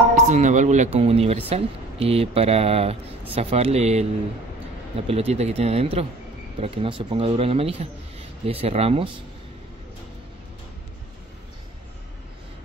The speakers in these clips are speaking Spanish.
Esta es una válvula con universal y para zafarle la pelotita que tiene adentro para que no se ponga dura la manija. Le cerramos.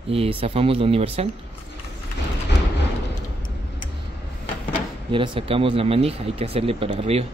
Y zafamos la universal. Y ahora sacamos la manija hay que hacerle para arriba.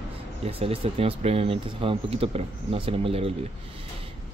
Y hasta esto tenemos previamente zafado un poquito pero no se le muy largo el video.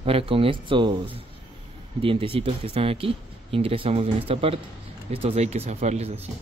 Ahora con estos dientecitos que están aquí ingresamos en esta parte. Estos hay que zafarles así.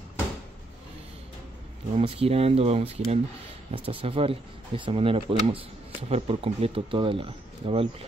Vamos girando vamos girando hasta zafarle de esta manera podemos zafar por completo toda la, la válvula.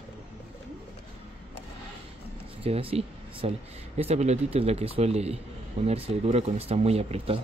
Queda así sale. Esta pelotita es la que suele ponerse dura cuando está muy apretada.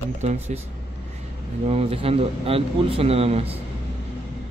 Entonces lo vamos dejando al pulso nada más.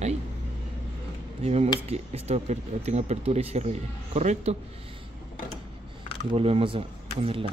Ahí y vemos que esto tenga apertura y cierre correcto. Y volvemos a poner la